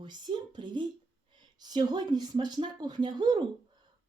Усім привіт! Сьогодні смачна кухня гуру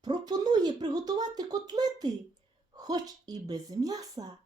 пропонує приготувати котлети, хоч і без м'яса,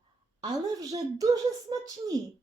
але вже дуже смачні.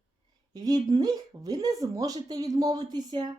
Від них ви не зможете відмовитися,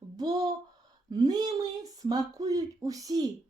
бо ними смакують усі.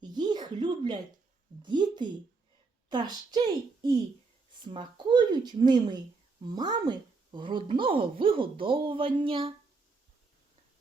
Їх люблять діти, та ще й і смакують ними мами грудного вигодовування.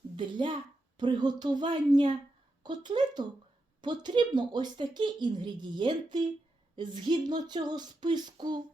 Для приготування котлеток потрібно ось такі інгредієнти згідно цього списку.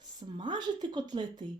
Смажити котлети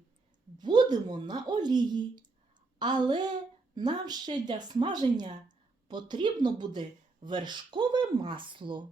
будемо на олії, але нам ще для смаження потрібно буде вершкове масло.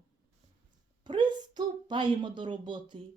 Приступаємо до роботи.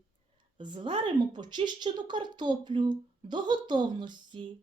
Зваримо почищену картоплю до готовності.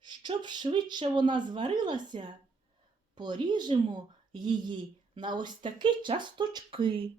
Щоб швидше вона зварилася, поріжемо її на ось такі часточки.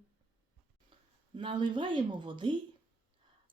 Наливаємо води,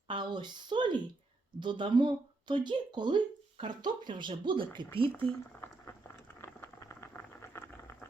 а ось солі додамо тоді, коли картопля вже буде кипіти.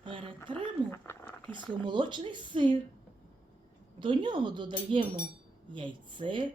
Перетремо кисломолочний сир. До нього додаємо яйце,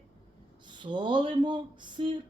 солимо сир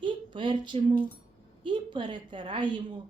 і перчимо і перетираємо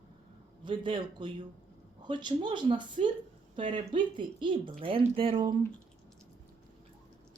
виделкою. Хоч можна сир перебити і блендером.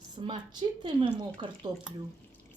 Смачитимемо картоплю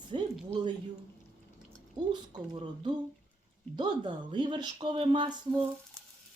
цибулею. У сковороду додали вершкове масло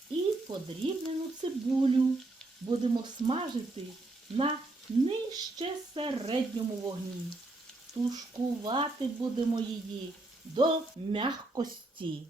і подрібнену цибулю будемо смажити на нижче середньому вогні. Тушкувати будемо її до м'якості.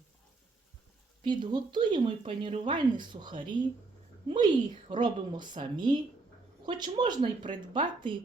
Підготуємо й панірувальні сухарі. Ми їх робимо самі, хоч можна й придбати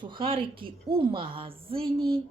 сухарики у магазині.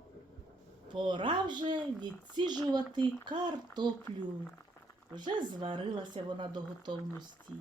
Пора вже відсіжувати картоплю. Вже зварилася вона до готовності.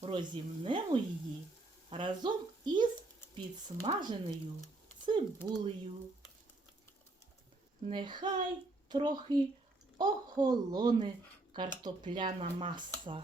Розімнемо її разом із підсмаженою цибулею. Нехай трохи охолоне картопляна маса.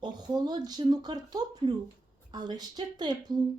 Охолоджену картоплю, але ще теплу,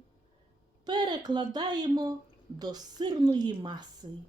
перекладаємо до сирної маси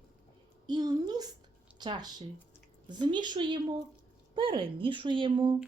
і вміст чаші змішуємо, перемішуємо.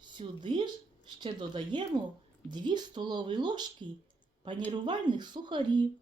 Сюди ж ще додаємо 2 столові ложки панірувальних сухарів,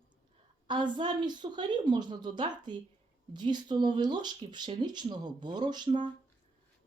а замість сухарів можна додати 2 столові ложки пшеничного борошна.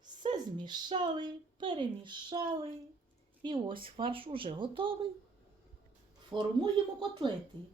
Все змішали, перемішали. І ось фарш уже готовий. Формуємо котлети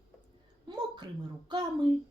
мокрими руками,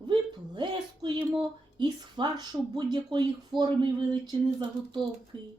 виплескуємо із фаршу будь-якої форми величини заготовки,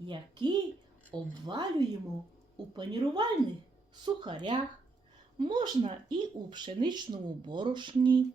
які обвалюємо у панірувальних сухарях, можна і у пшеничному борошні.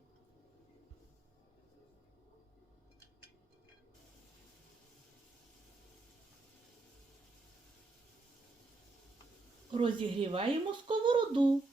Розігріваємо сковороду,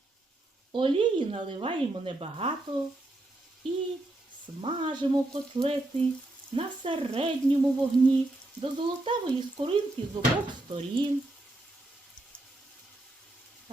олії наливаємо небагато і смажимо котлети на середньому вогні до золотавої скоринки з обох сторін.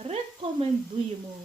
Рекомендуємо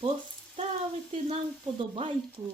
поставити нам вподобайку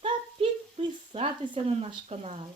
та підписатися на наш канал.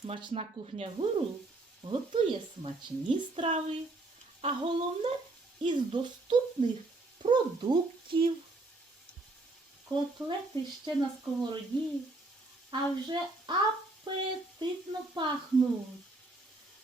Смачна кухня гуру готує смачні страви, а головне із доступних продуктів. Котлети ще на сковороді, а вже апетитно пахнуть.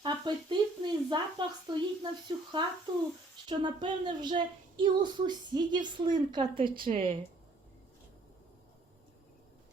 Апетитний запах стоїть на всю хату, що, напевне, вже і у сусідів слинка тече.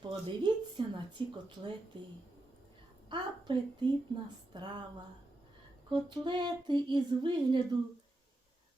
Подивіться на ці котлети. Апетитна страва. Котлети із вигляду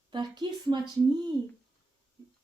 такі смачні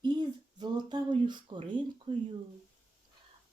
із золотавою скоринкою.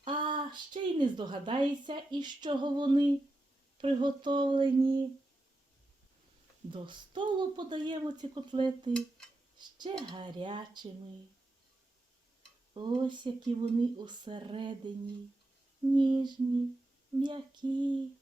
А ще й не здогадається, із чого вони приготовлені. До столу подаємо ці котлети ще гарячими. Ось які вони усередині, ніжні, м'які,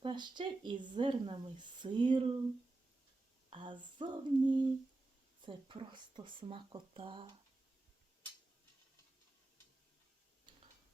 та ще із зернами сиру, а зовні це просто смакота.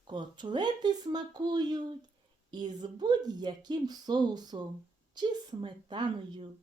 Котлети смакують із будь-яким соусом чи сметаною,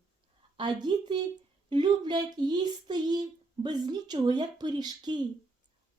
а діти люблять їсти їх без нічого, як пиріжки,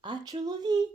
а чоловік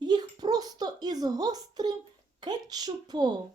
їх просто із гострим кетчупом,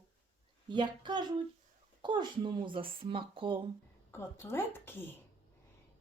як кажуть, кожному за смаком. Котлетки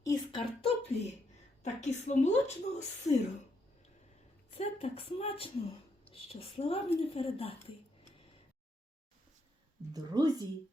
із картоплі та кисломолочного сиру. Це так смачно, що словами не передати. Друзі,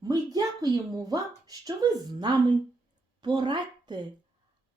ми дякуємо вам, що ви з нами. Порадьте,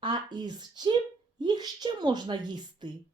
а із чим їх ще можна їсти?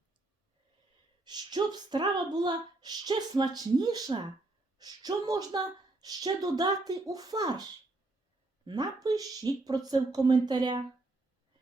Щоб страва була ще смачніша, що можна ще додати у фарш? Напишіть про це в коментарях,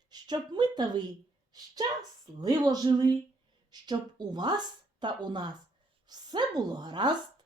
щоб ми та ви щасливо жили, щоб у вас та у нас все було гаразд.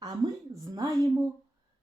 А ми знаємо,